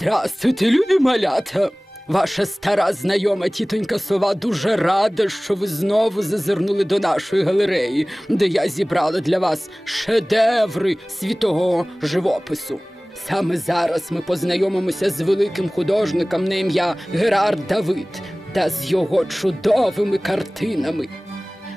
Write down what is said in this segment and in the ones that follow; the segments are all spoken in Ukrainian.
Здрастуйте, любі малята. Ваша стара знайома тітонька сова дуже рада, що ви знову зазирнули до нашої галереї, де я зібрала для вас шедеври світового живопису. Саме зараз ми познайомимося з великим художником на ім'я Герард Давид та з його чудовими картинами.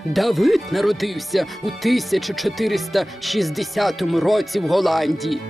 Давид народився у 1460 році в Голландії.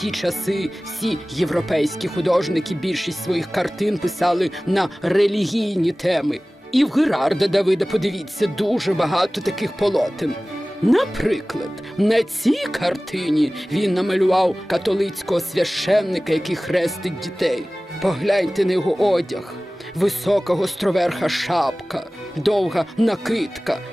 Ті часи всі європейські художники більшість своїх картин писали на релігійні теми. І в Герарда Давида, подивіться, дуже багато таких полотен. Наприклад, на цій картині він намалював католицького священника, який хрестить дітей. Погляньте на його одяг. Висока гостроверха шапка, довга накидка,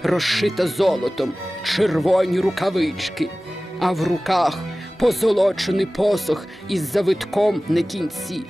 розшита золотом, червоні рукавички, а в руках позолочений посох із завитком на кінці.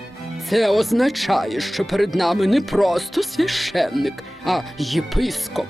Це означає, що перед нами не просто священник, а єпископ.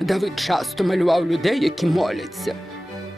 Давид часто малював людей, які моляться.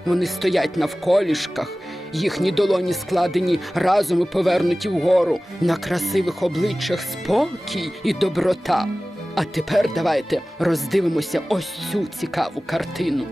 Вони стоять навколішках, їхні долоні складені разом і повернуті вгору, на красивих обличчях спокій і доброта. А тепер давайте роздивимося ось цю цікаву картину.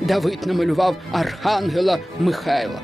Давид намалював архангела Михайла.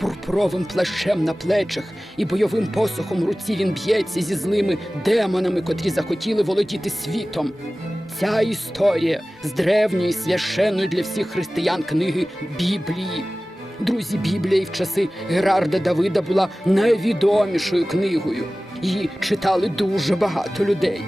Пурпуровим плащем на плечах і бойовим посохом в руці він б'ється зі злими демонами, котрі захотіли володіти світом. Ця історія з древньої священної для всіх християн книги Біблії. Друзі, Біблія в часи Герарда Давида була найвідомішою книгою. Її читали дуже багато людей.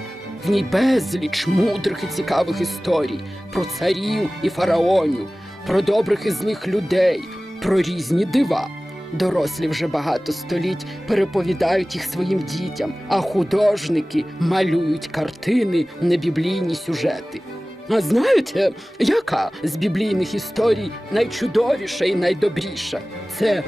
В ній безліч мудрих і цікавих історій про царів і фараонів, про добрих і злих людей, про різні дива. Дорослі вже багато століть переповідають їх своїм дітям, а художники малюють картини на біблійні сюжети. А знаєте, яка з біблійних історій найчудовіша і найдобріша? Це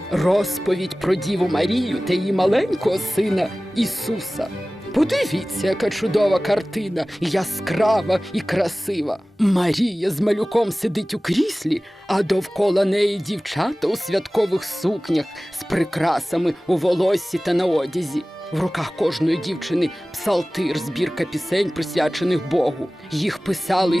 розповідь про Діву Марію та її маленького сина Ісуса. Подивіться, яка чудова картина, яскрава і красива. Марія з малюком сидить у кріслі, а довкола неї дівчата у святкових сукнях з прикрасами у волоссі та на одязі. В руках кожної дівчини псалтир, збірка пісень, присвячених Богу. Їх писали і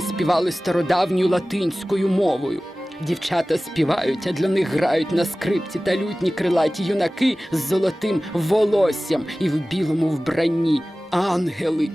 співали стародавньою латинською мовою. Дівчата співають, а для них грають на скрипці та лютні крилаті юнаки з золотим волоссям і в білому вбранні ангели.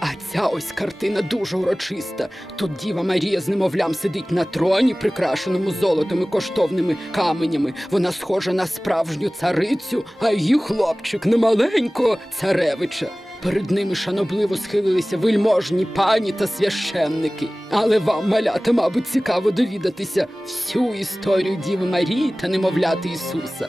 А ця ось картина дуже урочиста. Тут Діва Марія з немовлям сидить на троні, прикрашеному золотом і коштовними каменями. Вона схожа на справжню царицю, а її хлопчик на маленького царевича. Перед ними шанобливо схилилися вельможні пані та священники. Але вам, малята, мабуть, цікаво довідатися всю історію Діви Марії та немовляти Ісуса.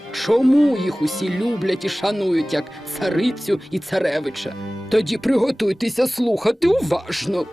Чому їх усі люблять і шанують як царицю і царевича? Тоді приготуйтеся слухати уважно.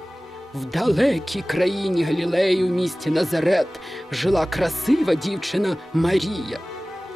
В далекій країні Галілеї у місті Назарет жила красива дівчина Марія.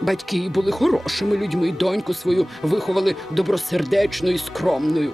Батьки її були хорошими людьми, доньку свою виховали добросердечною і скромною.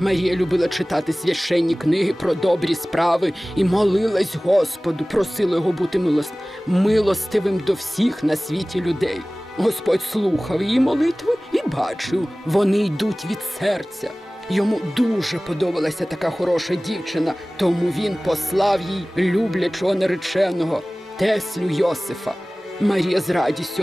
Марія любила читати священні книги про добрі справи і молилась Господу, просила його бути милост... милостивим до всіх на світі людей. Господь слухав її молитви і бачив, вони йдуть від серця. Йому дуже подобалася така хороша дівчина, тому він послав їй люблячого нареченого Теслю Йосифа. Марія з радістю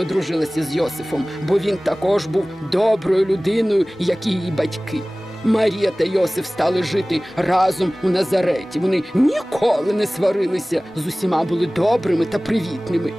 одружилася з Йосифом, бо він також був доброю людиною, як і її батьки. Марія та Йосиф стали жити разом у Назареті. Вони ніколи не сварилися, з усіма були добрими та привітними.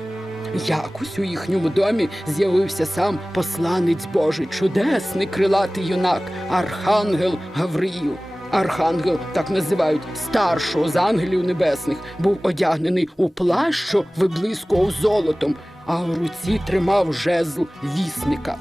Якось у їхньому домі з'явився сам посланець Божий, чудесний крилатий юнак, архангел Гавриїл. Архангел, так називають старшого з ангелів небесних, був одягнений у плащ, що виблискував золотом, а у руці тримав жезл вісника.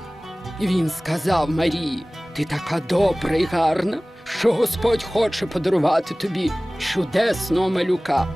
Він сказав Марії: Ти така добра і гарна, що Господь хоче подарувати тобі чудесного малюка.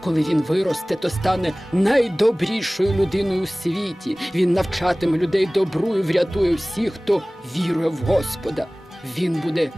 Коли він виросте, то стане найдобрішою людиною у світі. Він навчатиме людей добру і врятує всіх, хто вірує в Господа. Він буде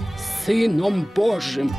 сином Божим.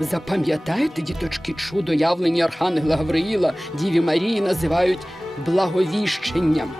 Запам'ятайте, діточки, чудо явлення Архангела Гавриїла, Діві Марії називають благовіщенням.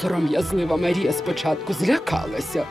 Сором'язлива Марія спочатку злякалася,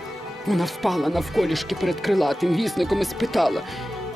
Вона впала навколішки перед крилатим вісником і спитала: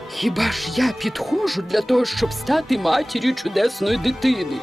Хіба ж я підходжу для того, щоб стати матір'ю чудесної дитини?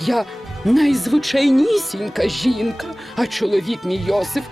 Я найзвичайнісінька жінка, а чоловік мій Йосиф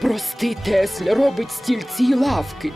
простий Тесля робить стільці й лавки.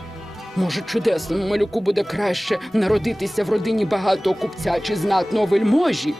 Може, чудесному малюку буде краще народитися в родині багатого купця чи знатного вельможі.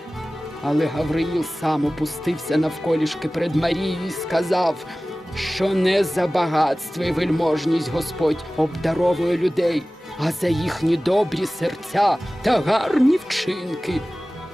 Але Гавриїл сам опустився навколішки перед Марією і сказав, що не за багатство і вельможність Господь обдаровує людей, а за їхні добрі серця та гарні вчинки.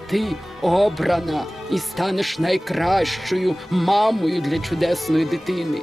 Ти обрана і станеш найкращою мамою для чудесної дитини,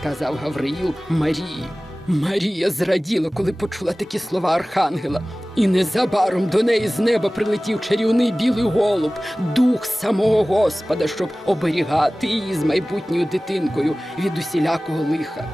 сказав Гавриїл Марії. Марія зраділа, коли почула такі слова архангела, і незабаром до неї з неба прилетів чарівний білий голуб, дух самого Господа, щоб оберігати її з майбутньою дитинкою від усілякого лиха.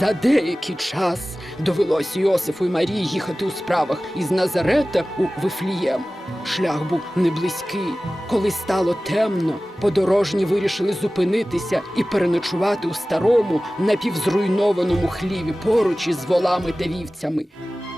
За деякий час довелося Йосифу і Марії їхати у справах із Назарета у Вифлієм. Шлях був неблизький. Коли стало темно, подорожні вирішили зупинитися і переночувати у старому напівзруйнованому хліві поруч із волами та вівцями.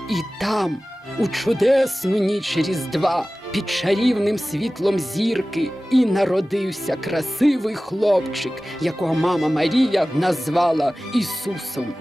І там, у чудесну ніч Різдва, під чарівним світлом зірки, і народився красивий хлопчик, якого мама Марія назвала Ісусом.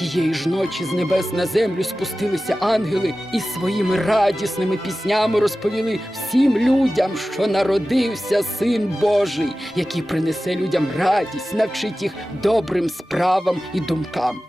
Тієї ж ночі з небес на землю спустилися ангели і своїми радісними піснями розповіли всім людям, що народився син Божий, який принесе людям радість, навчить їх добрим справам і думкам.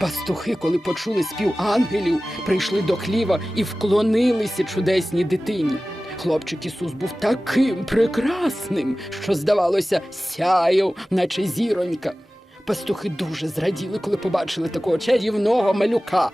Пастухи, коли почули спів ангелів, прийшли до хліва і вклонилися чудесній дитині. Хлопчик Ісус був таким прекрасним, що, здавалося, сяяв, наче зіронька. Пастухи дуже зраділи, коли побачили такого чарівного малюка.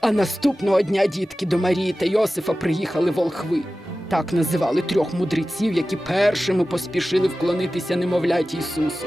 А наступного дня дітки до Марії та Йосифа приїхали волхви. Так називали трьох мудреців, які першими поспішили вклонитися немовляті Ісусу.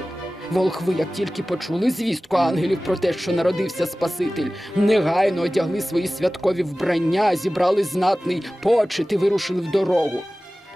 Волхви, як тільки почули звістку ангелів про те, що народився Спаситель, негайно одягли свої святкові вбрання, зібрали знатний почет і вирушили в дорогу.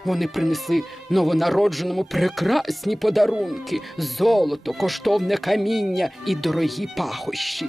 Вони принесли новонародженому прекрасні подарунки, золото, коштовне каміння і дорогі пахощі.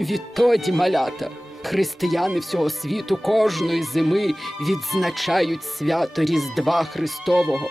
Відтоді, малята, християни всього світу кожної зими відзначають свято Різдва Христового.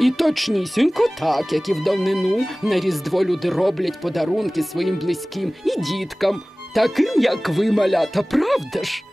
І точнісінько так, як і в давнину на Різдво люди роблять подарунки своїм близьким і діткам, таким, як ви, малята, правда ж?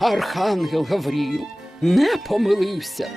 Архангел Гавріл не помилився.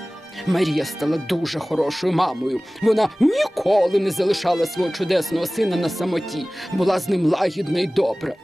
Марія стала дуже хорошою мамою. Вона ніколи не залишала свого чудесного сина на самоті, була з ним лагідна і добра.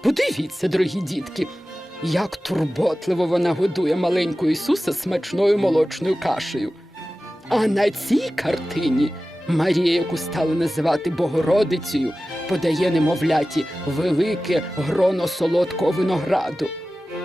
Подивіться, дорогі дітки, як турботливо вона годує маленького Ісуса смачною молочною кашею. А на цій картині Марія, яку стали називати Богородицею, подає немовляті велике гроно солодкого винограду.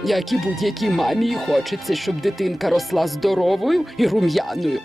Як і будь-якій мамі хочеться, щоб дитинка росла здоровою і рум'яною.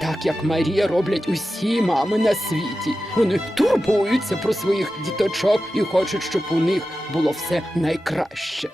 Так як Марія роблять усі мами на світі. Вони турбуються про своїх діточок і хочуть, щоб у них було все найкраще.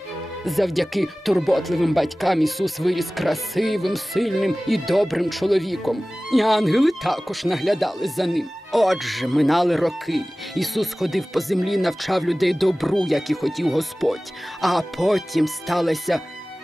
Завдяки турботливим батькам Ісус виріс красивим, сильним і добрим чоловіком. І ангели також наглядали за ним. Отже, минали роки. Ісус ходив по землі, навчав людей добру, як і хотів Господь. А потім сталася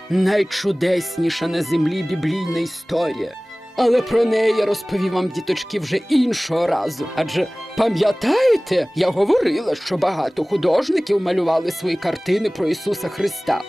найчудесніша на землі біблійна історія. Але про неї я розповім вам, діточки, вже іншого разу. Адже пам'ятаєте, я говорила, що багато художників малювали свої картини про Ісуса Христа.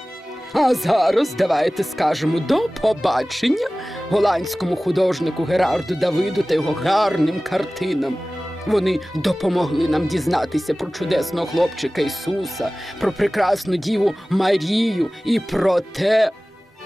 А зараз давайте скажемо до побачення голландському художнику Герарду Давиду та його гарним картинам. Вони допомогли нам дізнатися про чудесного хлопчика Ісуса, про прекрасну діву Марію і про те,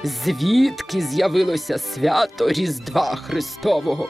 звідки з'явилося свято Різдва Христового.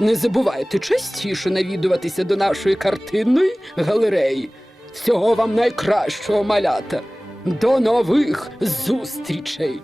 Не забувайте частіше навідуватися до нашої картинної галереї. Всього вам найкращого малята. До нових зустрічей!